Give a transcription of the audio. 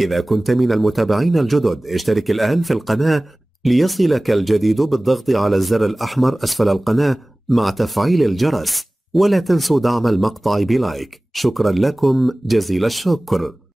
إذا كنت من المتابعين الجدد اشترك الآن في القناة ليصلك الجديد بالضغط على الزر الأحمر أسفل القناة مع تفعيل الجرس ولا تنسوا دعم المقطع بلايك. شكرا لكم جزيل الشكر.